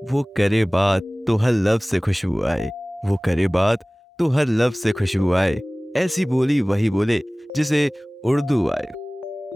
वो करे बात तो हर लफ्ज से खुशबू आए वो करे बात तो हर लफ्ज से खुशबू आए ऐसी बोली वही बोले जिसे उर्दू आए।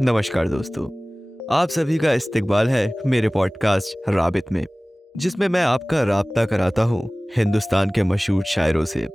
नमस्कार दोस्तों, आप सभी का इस्तकबाल है मेरे पॉडकास्ट राबित में, जिसमें मैं आपका रबता कराता हूँ हिंदुस्तान के मशहूर शायरों से,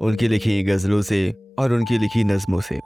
उनकी लिखी गज़लों से और उनकी लिखी नज़मों से।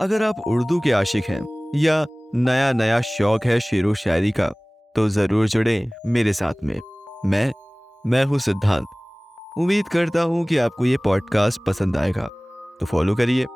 अगर आप उर्दू के आशिक हैं या नया नया शौक है शेर व शायरी का तो ज़रूर जुड़े मेरे साथ में। मैं मैं हूँ सिद्धांत। उम्मीद करता हूँ कि आपको ये पॉडकास्ट पसंद आएगा। तो फॉलो करिए।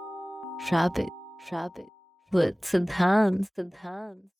सिद्धांत सिद्धांत.